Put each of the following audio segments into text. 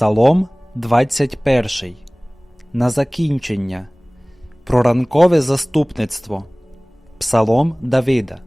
Псалом 21. На закінчення. Про ранкове заступництво. Псалом Давида.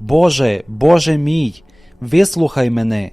Боже, Боже мій, вислухай мене.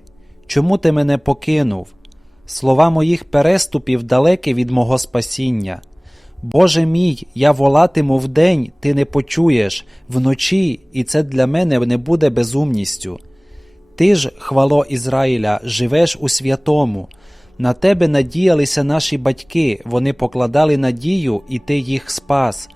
Чому ти мене покинув? Слова моїх переступів далекі від мого спасіння. Боже мій, я волатиму вдень, ти не почуєш, вночі, і це для мене не буде безумністю. Ти ж, хвало Ізраїля, живеш у святому. На тебе надіялися наші батьки, вони покладали надію, і ти їх спас.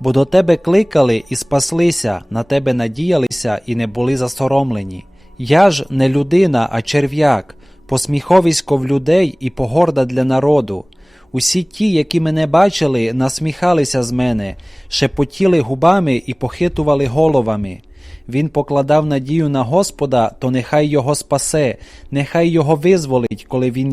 Бо до тебе кликали і спаслися, на тебе надіялися і не були засоромлені. Я ж не людина, а черв'як, посміховисько в людей і погорда для народу. Усі ті, які мене бачили, насміхалися з мене, шепотіли губами і похитували головами. Він покладав надію на Господа, то нехай його спасе, нехай його визволить, коли він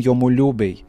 йому любий.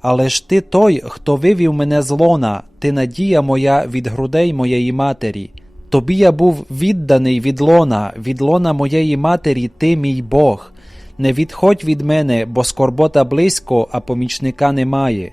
Але ж ти той, хто вивів мене з лона, ти надія моя від грудей моєї матері. Тобі я був відданий від лона, від лона моєї матері, ти мій Бог. Не відходь від мене, бо скорбота близько, а помічника немає.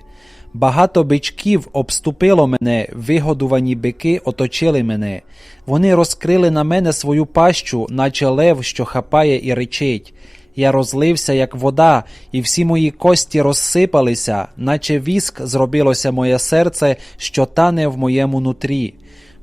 Багато бичків обступило мене, вигодувані бики оточили мене. Вони розкрили на мене свою пащу, наче лев, що хапає і речить. Я розлився, як вода, і всі мої кості розсипалися, наче віск зробилося моє серце, що тане в моєму нутрі.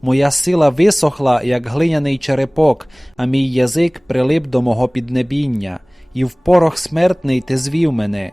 Моя сила висохла, як глиняний черепок, а мій язик прилип до мого піднебіння, і в порох смертний ти звів мене.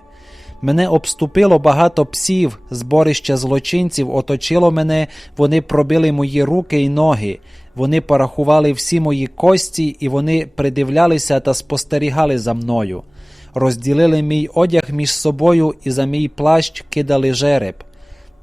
Мене обступило багато псів, зборище злочинців оточило мене, вони пробили мої руки й ноги, вони порахували всі мої кості, і вони придивлялися та спостерігали за мною. Розділили мій одяг між собою і за мій плащ кидали жереб.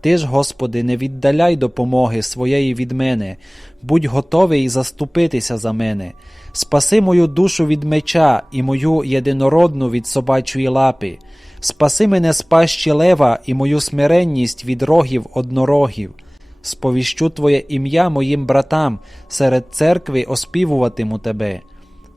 Ти ж, Господи, не віддаляй допомоги своєї від мене, будь готовий заступитися за мене. Спаси мою душу від меча і мою єдинородну від собачої лапи. Спаси мене з пащі лева і мою смиренність від рогів однорогів. Сповіщу Твоє ім'я моїм братам, серед церкви оспівуватиму Тебе.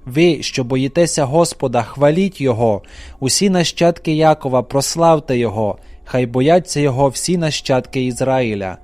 Ви, що боїтеся Господа, хваліть Його, усі нащадки Якова, прославте Його, хай бояться Його всі нащадки Ізраїля.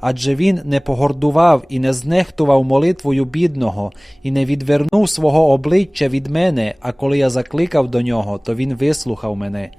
Адже він не погордував і не знехтував молитвою бідного, і не відвернув свого обличчя від мене, а коли я закликав до нього, то він вислухав мене.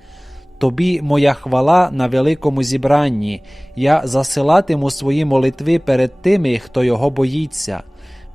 Тобі моя хвала на великому зібранні, я засилатиму свої молитви перед тими, хто його боїться.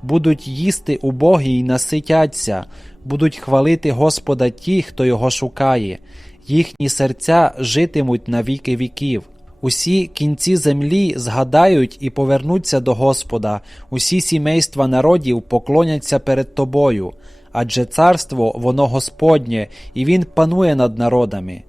Будуть їсти убогі й наситяться, будуть хвалити Господа ті, хто його шукає, їхні серця житимуть на віки віків. Усі кінці землі згадають і повернуться до Господа, усі сімейства народів поклоняться перед тобою, адже царство воно Господнє, і Він панує над народами.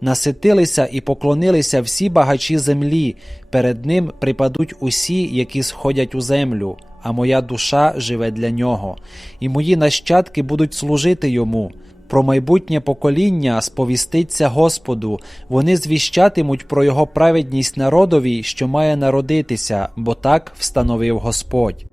Наситилися і поклонилися всі багачі землі, перед ним припадуть усі, які сходять у землю, а моя душа живе для нього, і мої нащадки будуть служити йому. Про майбутнє покоління сповіститься Господу, вони звіщатимуть про його праведність народові, що має народитися, бо так встановив Господь.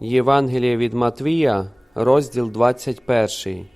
Євангеліє від Матвія, розділ 21.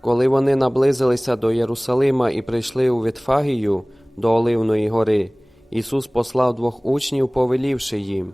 Коли вони наблизилися до Єрусалима і прийшли у Вітфагію до Оливної гори, Ісус послав двох учнів, повелівши їм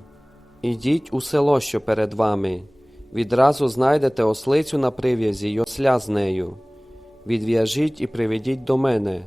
Ідіть у село, що перед вами, відразу знайдете ослицю на прив'язі й осля з нею. Відв'яжіть і приведіть до мене.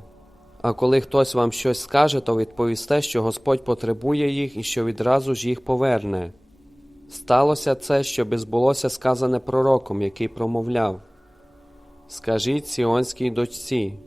А коли хтось вам щось скаже, то відповісте, що Господь потребує їх і що відразу ж їх поверне. Сталося це, щоби збулося сказане пророком, який промовляв. Скажіть сіонській дочці,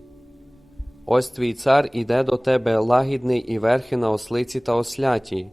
ось твій цар іде до тебе лагідний і верхи на ослиці та осляті,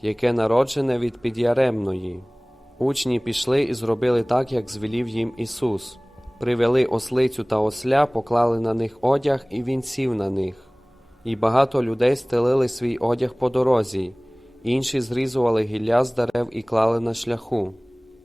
яке народжене від підяремної. Учні пішли і зробили так, як звелів їм Ісус. Привели ослицю та осля, поклали на них одяг, і він сів на них. І багато людей стелили свій одяг по дорозі, інші зрізували гілля з дерев і клали на шляху.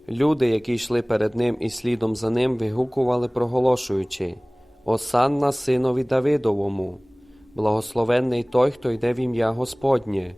Люди, які йшли перед ним і слідом за ним, вигукували, проголошуючи Осанна синові Давидовому, благословенний той, хто йде в ім'я Господнє,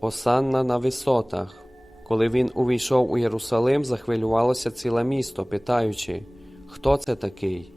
Осанна на висотах. Коли він увійшов у Єрусалим, захвилювалося ціле місто, питаючи, хто це такий?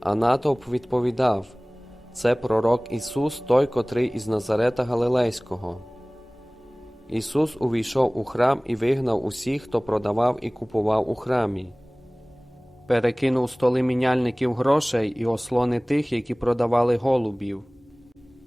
А натовп відповідав Це пророк Ісус, той, котрий із Назарета Галилейського. Ісус увійшов у храм і вигнав усіх, хто продавав і купував у храмі. Перекинув столи міняльників грошей і ослони тих, які продавали голубів.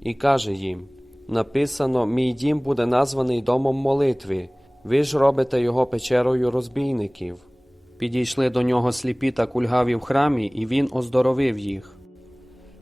І каже їм: Написано: Мій дім буде названий домом молитви, ви ж робите його печерою розбійників. Підійшли до нього сліпі та кульгаві в храмі, і він оздоровив їх.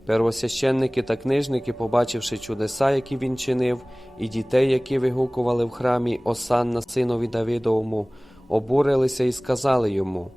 Первосвященники та книжники, побачивши чудеса, які він чинив, і дітей, які вигукували в храмі Осанна синові Давидовому, обурилися і сказали йому: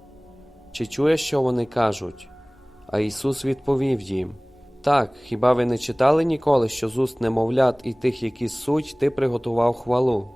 Чи чуєш, що вони кажуть? А Ісус відповів їм: Так, хіба ви не читали ніколи, що з уст немовлят і тих, які суть, ти приготував хвалу?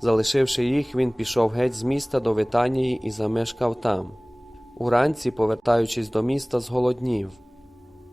Залишивши їх, він пішов геть з міста до Витанії і замешкав там. Уранці, повертаючись до міста, зголоднів.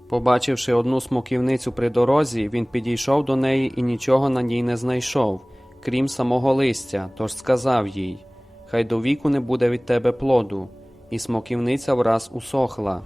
Побачивши одну смоківницю при дорозі, він підійшов до неї і нічого на ній не знайшов, крім самого листя, тож сказав їй: Хай до віку не буде від тебе плоду, і смоківниця враз усохла.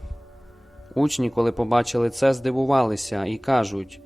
Учні, коли побачили це, здивувалися і кажуть,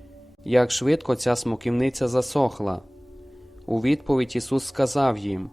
як швидко ця смоківниця засохла. У відповідь Ісус сказав їм: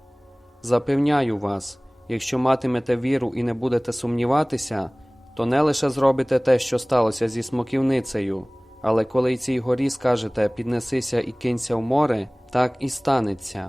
Запевняю вас, якщо матимете віру і не будете сумніватися, то не лише зробите те, що сталося зі смоківницею, але коли й цій горі скажете піднесися і кинься в море, так і станеться.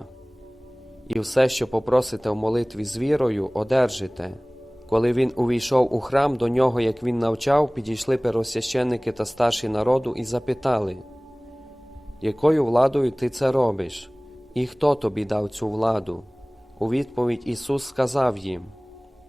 І все, що попросите в молитві з вірою, одержите. Коли він увійшов у храм, до нього, як він навчав, підійшли первосвященники та старші народу і запитали, якою владою ти це робиш? І хто тобі дав цю владу? У відповідь Ісус сказав їм: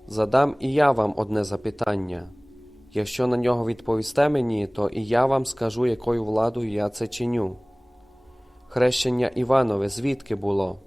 Задам і я вам одне запитання. Якщо на нього відповісте мені, то і я вам скажу, якою владою я це чиню. Хрещення Іванове звідки було?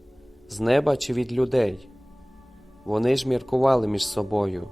З неба чи від людей? Вони ж міркували між собою.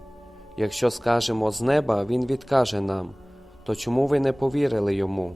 Якщо скажемо з неба, він відкаже нам, то чому ви не повірили йому?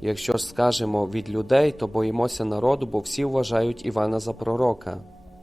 Якщо ж скажемо від людей, то боїмося народу, бо всі вважають Івана за пророка.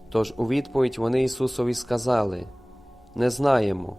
Тож у відповідь вони Ісусові сказали Не знаємо.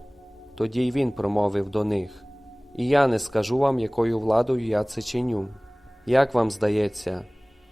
Тоді й він промовив до них І я не скажу вам, якою владою я це чиню. Як вам здається,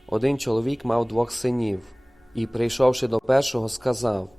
один чоловік мав двох синів, і, прийшовши до першого, сказав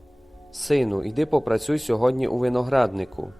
Сину, іди попрацюй сьогодні у винограднику.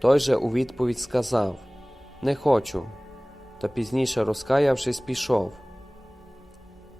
Той же у відповідь сказав Не хочу. Та пізніше, розкаявшись, пішов.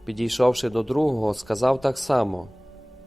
Підійшовши до другого, сказав так само,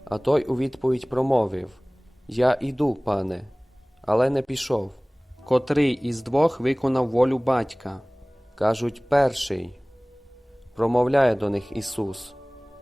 а той у відповідь промовив Я іду, пане, але не пішов. Котрий із двох виконав волю батька. Кажуть, перший. Промовляє до них Ісус.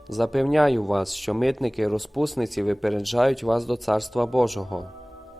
Запевняю вас, що митники розпусниці випереджають вас до Царства Божого,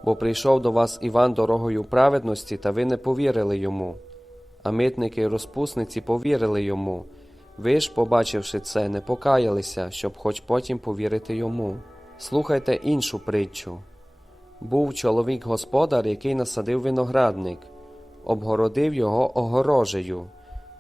бо прийшов до вас Іван дорогою праведності, та ви не повірили йому. А митники розпусниці повірили йому. Ви ж, побачивши це, не покаялися, щоб хоч потім повірити йому. Слухайте іншу притчу. Був чоловік господар, який насадив виноградник, обгородив його огорожею,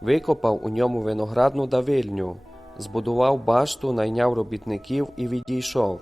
викопав у ньому виноградну давильню, збудував башту, найняв робітників і відійшов.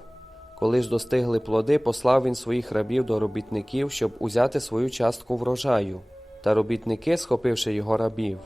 Коли ж достигли плоди, послав він своїх рабів до робітників, щоб узяти свою частку врожаю. Та робітники, схопивши його рабів,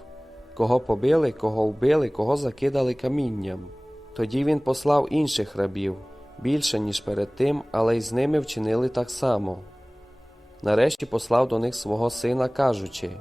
кого побили, кого вбили, кого закидали камінням. Тоді він послав інших рабів, більше, ніж перед тим, але й з ними вчинили так само. Нарешті послав до них свого сина, кажучи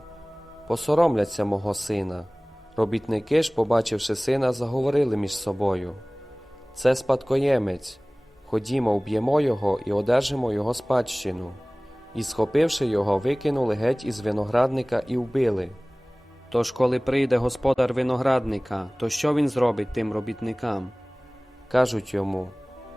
Посоромляться мого сина. Робітники ж, побачивши сина, заговорили між собою. Це спадкоємець. Ходімо, вб'ємо його і одержимо його спадщину. І, схопивши його, викинули геть із виноградника і вбили. Тож, коли прийде господар виноградника, то що він зробить тим робітникам? Кажуть йому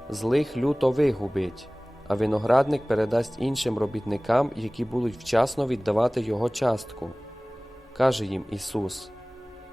злих люто вигубить, а виноградник передасть іншим робітникам, які будуть вчасно віддавати його частку. Каже їм Ісус: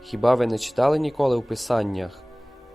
Хіба ви не читали ніколи у Писаннях?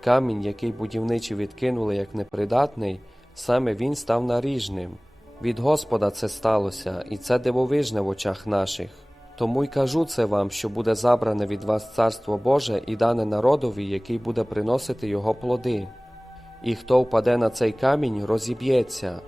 Камінь, який будівничі відкинули як непридатний, саме він став наріжним. Від Господа це сталося, і це дивовижне в очах наших. Тому й кажу це вам, що буде забране від вас Царство Боже і дане народові, який буде приносити його плоди. І хто впаде на цей камінь, розіб'ється,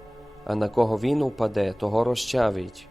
а на кого він упаде, того розчавить.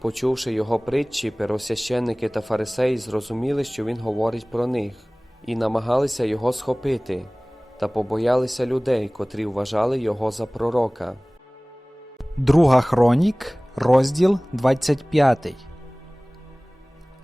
Почувши його притчі, первосвященники та фарисеї зрозуміли, що він говорить про них, і намагалися його схопити, та побоялися людей, котрі вважали його за пророка. Друга хронік, розділ 25.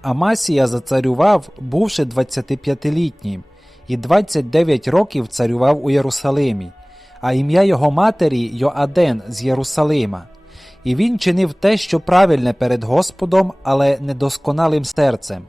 Амасія зацарював, бувши 25-літнім, і 29 років царював у Єрусалимі, а ім'я його матері Йоаден з Єрусалима. І він чинив те, що правильне перед Господом, але недосконалим серцем.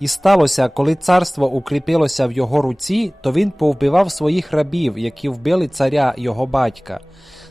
І сталося, коли царство укріпилося в його руці, то він повбивав своїх рабів, які вбили царя його батька.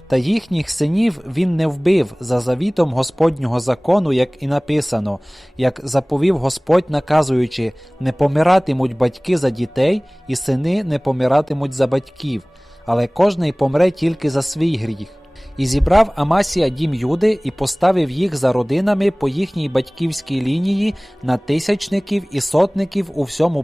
Та їхніх синів він не вбив за завітом Господнього закону, як і написано, як заповів Господь, наказуючи, не помиратимуть батьки за дітей, і сини не помиратимуть за батьків, але кожний помре тільки за свій гріх. І зібрав Амасія дім Юди і поставив їх за родинами по їхній батьківській лінії на тисячників і сотників у всьому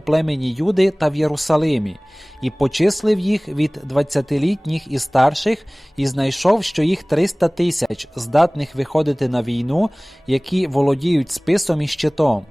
племені Юди та в Єрусалимі, і почислив їх від двадцятилітніх і старших, і знайшов, що їх триста тисяч, здатних виходити на війну, які володіють списом і щитом.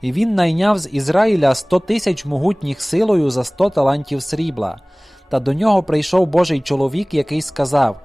І він найняв з Ізраїля сто тисяч могутніх силою за сто талантів срібла. Та до нього прийшов Божий чоловік, який сказав: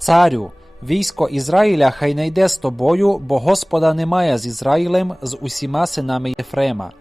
Царю, військо Ізраїля хай не йде з тобою, бо Господа немає з Ізраїлем, з усіма синами Єфрема.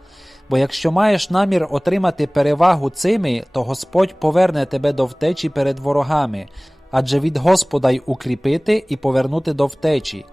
Бо якщо маєш намір отримати перевагу цими, то Господь поверне тебе до втечі перед ворогами, адже від Господа й укріпити і повернути до втечі.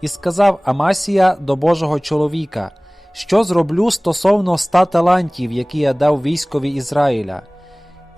І сказав Амасія до Божого чоловіка: Що зроблю стосовно ста талантів, які я дав військові Ізраїля?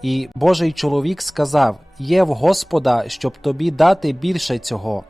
І Божий чоловік сказав: Є в Господа, щоб тобі дати більше цього.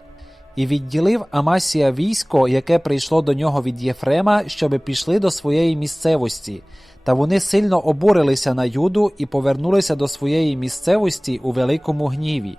І відділив Амасія військо, яке прийшло до нього від Єфрема, щоби пішли до своєї місцевості. Та вони сильно обурилися на Юду і повернулися до своєї місцевості у великому гніві.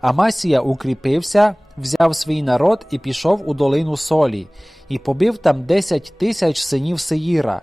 Амасія укріпився, взяв свій народ і пішов у долину солі, і побив там десять тисяч синів Сеїра,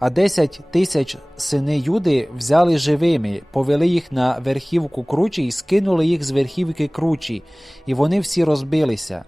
а десять тисяч сини Юди взяли живими, повели їх на верхівку кручі і скинули їх з верхівки кручі, і вони всі розбилися.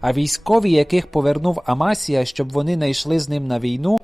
А військові, яких повернув Амасія, щоб вони не йшли з ним на війну,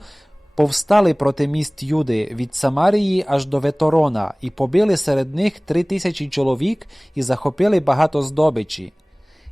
повстали проти міст Юди від Самарії аж до Веторона, і побили серед них три тисячі чоловік і захопили багато здобичі.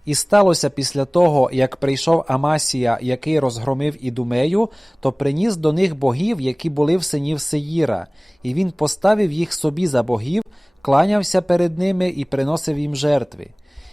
І сталося після того, як прийшов Амасія, який розгромив Ідумею, то приніс до них богів, які були в синів Сеїра, і він поставив їх собі за богів, кланявся перед ними і приносив їм жертви.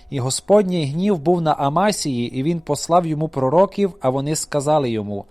І Господній гнів був на Амасії, і він послав йому пророків, а вони сказали йому: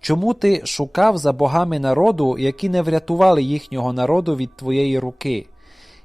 Чому ти шукав за богами народу, які не врятували їхнього народу від твоєї руки?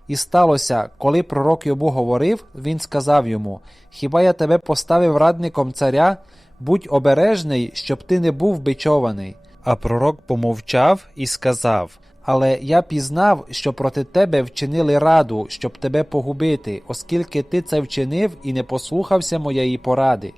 І сталося, коли пророк йому говорив, він сказав йому: Хіба я тебе поставив радником царя? Будь обережний, щоб ти не був бичований. А пророк помовчав і сказав: Але я пізнав, що проти тебе вчинили раду, щоб тебе погубити, оскільки ти це вчинив і не послухався моєї поради.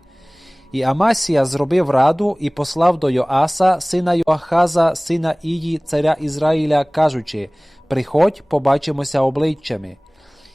І Амасія зробив раду і послав до Йоаса, сина Йоахаза, сина Ії, царя Ізраїля, кажучи: Приходь, побачимося обличчями.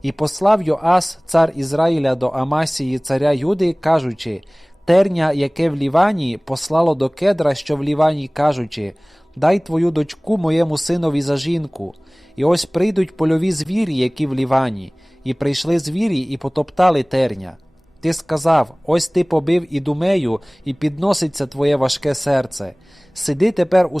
І послав Йоас, цар Ізраїля, до Амасії, царя Юди, кажучи: Терня, яке в Лівані, послало до кедра, що в Лівані, кажучи: Дай твою дочку моєму синові за жінку. І ось прийдуть польові звірі, які в Лівані, і прийшли звірі, і потоптали терня. Ти сказав: Ось ти побив ідумею, і підноситься твоє важке серце. Сиди тепер у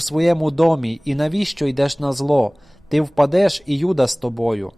своєму домі, і навіщо йдеш на зло? Ти впадеш, і Юда з тобою.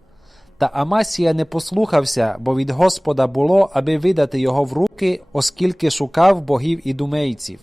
Та Амасія не послухався, бо від Господа було, аби видати його в руки, оскільки шукав богів ідумейців.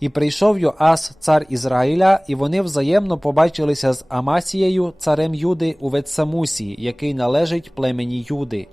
І прийшов Йоас, цар Ізраїля, і вони взаємно побачилися з Амасією, царем Юди, у Ветсамусі, який належить племені Юди.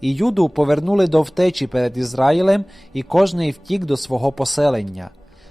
І Юду повернули до втечі перед Ізраїлем, і кожний втік до свого поселення.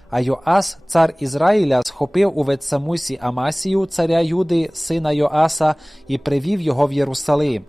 А Йоас, цар Ізраїля, схопив у Ветсамусі Амасію, царя Юди, сина Йоаса, і привів його в Єрусалим.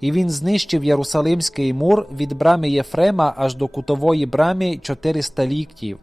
І він знищив Єрусалимський мур від брами Єфрема аж до кутової брами 400 ліктів,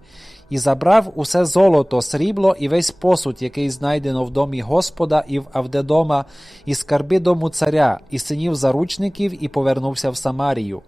і забрав усе золото, срібло і весь посуд, який знайдено в домі Господа і в Авдедома, і скарби дому царя, і синів заручників, і повернувся в Самарію.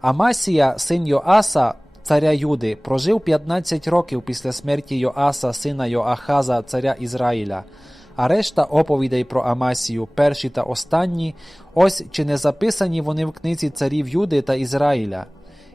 Амасія, син Йоаса, царя Юди, прожив 15 років після смерті Йоаса, сина Йоахаза, царя Ізраїля. А решта оповідей про Амасію, перші та останні, ось чи не записані вони в книзі царів Юди та Ізраїля.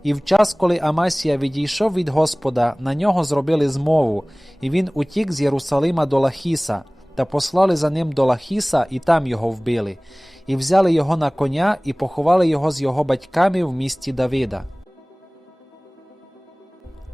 І в час, коли Амасія відійшов від Господа, на нього зробили змову, і він утік з Єрусалима до Лахіса, та послали за ним до Лахіса, і там його вбили, і взяли його на коня, і поховали його з його батьками в місті Давида.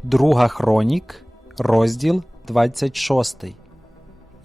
Друга хронік, розділ 26.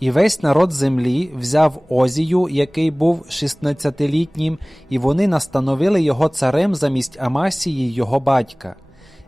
І весь народ землі взяв Озію, який був 16-літнім, і вони настановили його царем замість Амасії, його батька.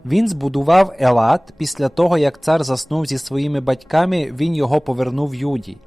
Він збудував Елат після того, як цар заснув зі своїми батьками, він його повернув Юді.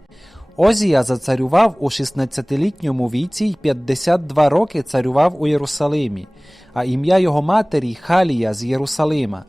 Озія зацарював у 16-літньому віці й 52 роки царював у Єрусалимі, а ім'я його матері Халія з Єрусалима.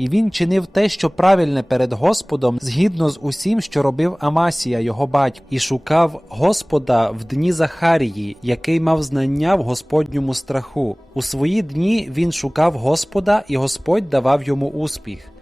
І він чинив те, що правильне перед Господом, згідно з усім, що робив Амасія, його батько, і шукав Господа в дні Захарії, який мав знання в Господньому страху. У свої дні він шукав Господа, і Господь давав йому успіх.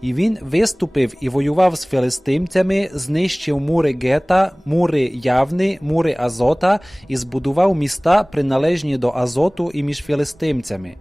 І він виступив і воював з філистимцями, знищив мури Гета, мури Явни, мури Азота і збудував міста, приналежні до Азоту і між філистимцями.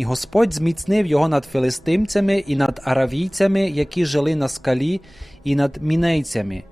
І Господь зміцнив його над філистимцями і над аравійцями, які жили на скалі, і над мінейцями.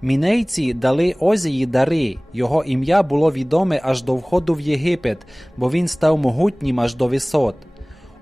Мінейці дали Озії дари, його ім'я було відоме аж до входу в Єгипет, бо він став могутнім аж до висот.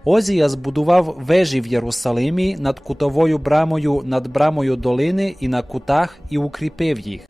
Озія збудував вежі в Єрусалимі над кутовою брамою, над брамою долини і на кутах, і укріпив їх.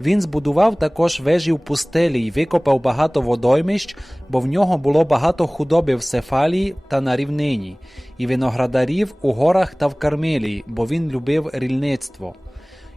Він збудував також вежі в пустелі й викопав багато водоймищ, бо в нього було багато худоби в Сефалії та на рівнині, і виноградарів у горах та в Кармелії, бо він любив рільництво.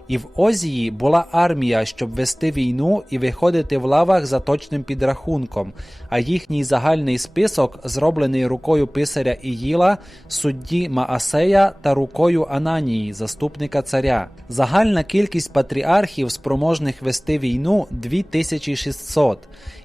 І в Озії була армія, щоб вести війну і виходити в лавах за точним підрахунком, а їхній загальний список зроблений рукою писаря Іїла, судді Маасея та рукою Ананії, заступника царя. Загальна кількість патріархів, спроможних вести війну 2600,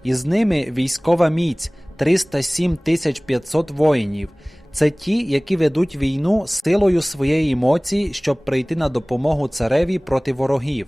і з ними військова міць 307 500 воїнів. Це ті, які ведуть війну силою своєї моці, щоб прийти на допомогу цареві проти ворогів.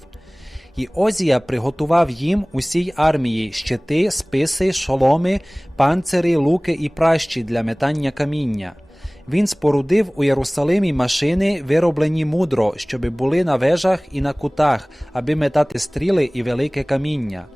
І Озія приготував їм усій армії щити, списи, шоломи, панцири, луки і пращі для метання каміння. Він спорудив у Єрусалимі машини, вироблені мудро, щоби були на вежах і на кутах, аби метати стріли і велике каміння.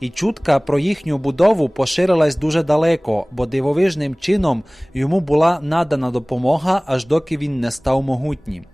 І чутка про їхню будову поширилась дуже далеко, бо дивовижним чином йому була надана допомога, аж доки він не став могутнім.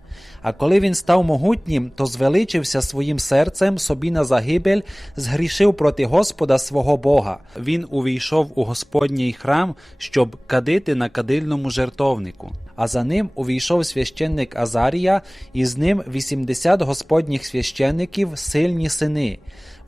А коли він став могутнім, то звеличився своїм серцем собі на загибель, згрішив проти Господа свого Бога. Він увійшов у Господній храм, щоб кадити на кадильному жертовнику. А за ним увійшов священник Азарія, і з ним 80 господніх священників, сильні сини.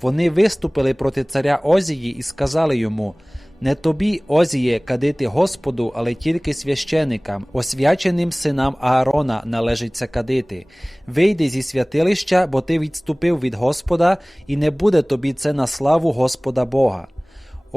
Вони виступили проти царя Озії і сказали йому: Не тобі, Озіє, кадити Господу, але тільки священикам, освяченим синам Аарона належиться кадити. Вийди зі святилища, бо ти відступив від Господа, і не буде тобі це на славу Господа Бога.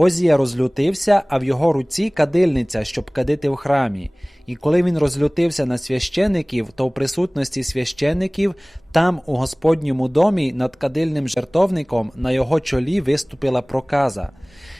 Озія розлютився, а в його руці кадильниця, щоб кадити в храмі. І коли він розлютився на священиків, то в присутності священиків там, у Господньому домі, над кадильним жертовником, на його чолі виступила проказа.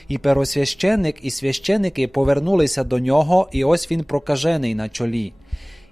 І первосвященик і священики повернулися до нього, і ось він прокажений на чолі.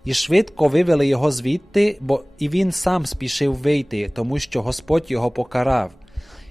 І швидко вивели його звідти, бо і він сам спішив вийти, тому що Господь його покарав.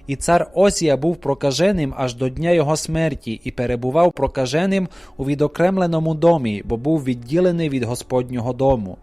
І цар Осія був прокаженим аж до дня його смерті, і перебував прокаженим у відокремленому домі, бо був відділений від Господнього дому.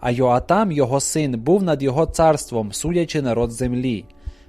А Йоатам, його син, був над його царством, судячи народ землі.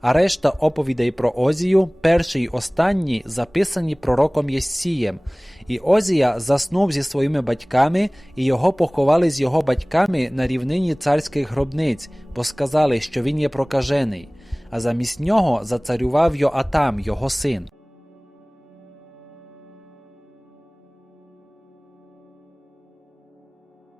А решта оповідей про Озію, перший й останні, записані пророком Єссієм. І Озія заснув зі своїми батьками, і його поховали з його батьками на рівнині царських гробниць, бо сказали, що він є прокажений а замість нього зацарював Йоатам, його син.